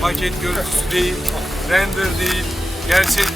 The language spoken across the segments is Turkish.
maket görüntüsü değil, render değil, gerçek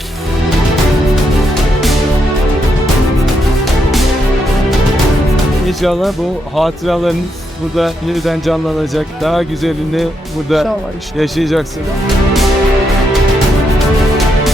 İnşallah bu hatıralarınız burada yeniden canlanacak. Daha güzelini burada yaşayacaksınız.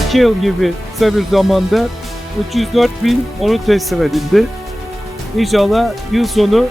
İki yıl gibi kısa bir zamanda 304 bin onu teslim edildi. İnşallah yıl sonu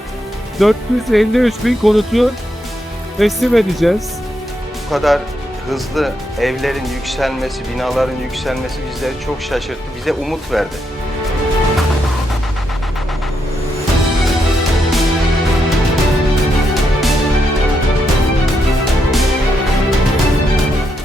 453 bin konutu teslim edeceğiz. Bu kadar hızlı evlerin yükselmesi, binaların yükselmesi bizleri çok şaşırttı. Bize umut verdi.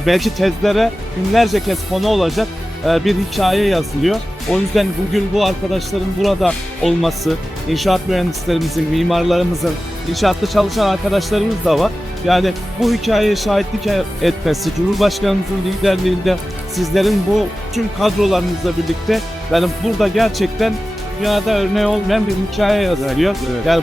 belki tezlere binlerce kez konu olacak e, bir hikaye yazılıyor. O yüzden bugün bu arkadaşların burada olması, inşaat mühendislerimizin, mimarlarımızın, inşaatta çalışan arkadaşlarımız da var. Yani bu hikayeye şahitlik etmesi, Cumhurbaşkanımızın liderliğinde sizlerin bu tüm kadrolarınızla birlikte yani burada gerçekten dünyada örneği olmayan bir hikaye yazılıyor. Yani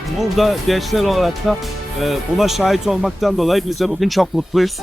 burada gençler olarak da e, buna şahit olmaktan dolayı biz de bugün çok mutluyuz.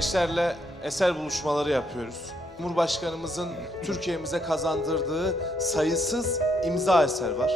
Gençlerle eser buluşmaları yapıyoruz. Cumhurbaşkanımızın Türkiye'mize kazandırdığı sayısız imza eser var.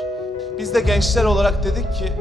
Biz de gençler olarak dedik ki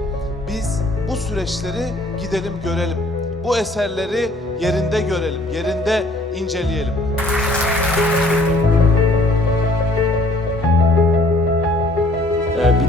biz bu süreçleri gidelim görelim. Bu eserleri yerinde görelim, yerinde inceleyelim.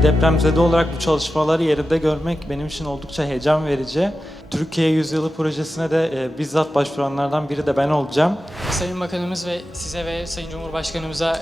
Depremzede olarak bu çalışmaları yerinde görmek benim için oldukça heyecan verici. Türkiye Yüzyılı projesine de e, bizzat başvuranlardan biri de ben olacağım. Sayın Bakanımız ve size ve Sayın Cumhurbaşkanımıza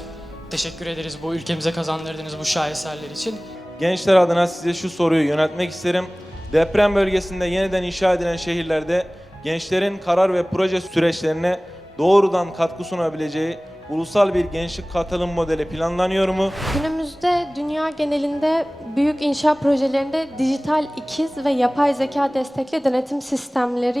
teşekkür ederiz bu ülkemize kazandırdığınız bu şaheserler için. Gençler adına size şu soruyu yöneltmek isterim. Deprem bölgesinde yeniden inşa edilen şehirlerde gençlerin karar ve proje süreçlerine doğrudan katkı sunabileceği ulusal bir gençlik katılım modeli planlanıyor mu? Günümüzde dünya genelinde büyük inşaat projelerinde dijital ikiz ve yapay zeka destekli denetim sistemleri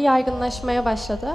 yaygınlaşmaya başladı.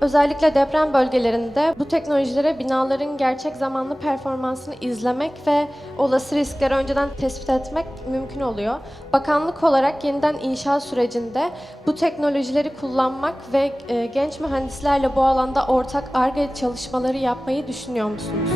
Özellikle deprem bölgelerinde bu teknolojilere binaların gerçek zamanlı performansını izlemek ve olası riskleri önceden tespit etmek mümkün oluyor. Bakanlık olarak yeniden inşaat sürecinde bu teknolojileri kullanmak ve e, genç mühendislerle bu alanda ortak ARGE çalışmaları yapmayı düşünüyor musunuz?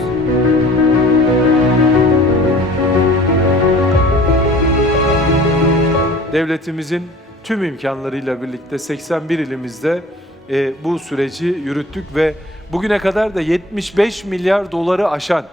devletimizin tüm imkanlarıyla birlikte 81 ilimizde e, bu süreci yürüttük ve bugüne kadar da 75 milyar doları aşan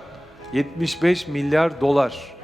75 milyar dolar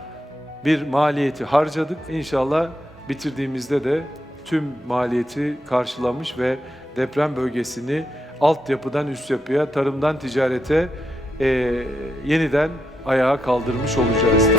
bir maliyeti harcadık. İnşallah bitirdiğimizde de tüm maliyeti karşılamış ve deprem bölgesini altyapıdan üst yapıya, tarımdan ticarete e, yeniden ayağa kaldırmış olacağız.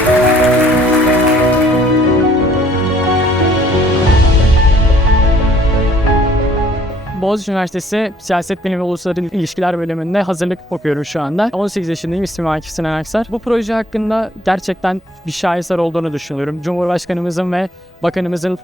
Boğaziçi Üniversitesi Siyaset Bilimi ve Uluslararası İlişkiler bölümünde hazırlık okuyorum şu anda. 18 yaşındayım, ismim Akif Sinan Aksar. Bu proje hakkında gerçekten bir şaheser olduğunu düşünüyorum. Cumhurbaşkanımızın ve bakanımızın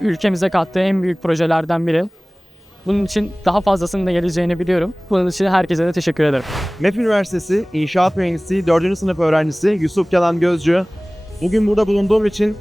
ülkemize kattığı en büyük projelerden biri. Bunun için daha fazlasının da geleceğini biliyorum. Bunun için herkese de teşekkür ederim. MEP Üniversitesi İnşaat Mühendisliği 4. sınıf öğrencisi Yusuf Yalan Gözcü. Bugün burada bulunduğum için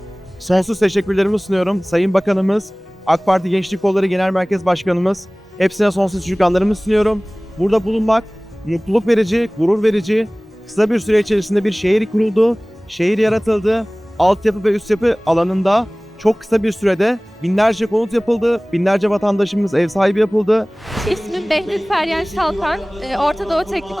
sonsuz teşekkürlerimi sunuyorum. Sayın Bakanımız, AK Parti Gençlik Kolları Genel Merkez Başkanımız, hepsine sonsuz şükranlarımı sunuyorum. Burada bulunmak mutluluk verici, gurur verici. Kısa bir süre içerisinde bir şehir kuruldu, şehir yaratıldı. Altyapı ve üst yapı alanında çok kısa bir sürede binlerce konut yapıldı, binlerce vatandaşımız ev sahibi yapıldı. İsmim Behlül Feryal Şalkan. Ee, Orta Doğu Teknik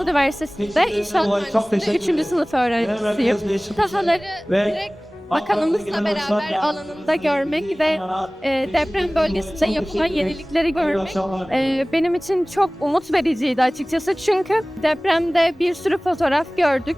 Üniversitesi'nde inşaat mühendisliğinde 3. sınıf öğrencisiyim. Sahaları direkt bakanımızla beraber alanında görmek ve e, deprem bölgesinde yapılan yenilikleri görmek e, benim için çok umut vericiydi açıkçası. Çünkü depremde bir sürü fotoğraf gördük.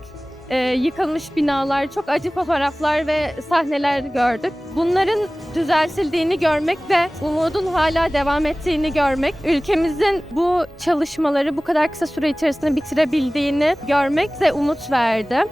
E, yıkılmış binalar, çok acı fotoğraflar ve sahneler gördük. Bunların düzeltildiğini görmek ve umudun hala devam ettiğini görmek, ülkemizin bu çalışmaları bu kadar kısa süre içerisinde bitirebildiğini görmek de umut verdi.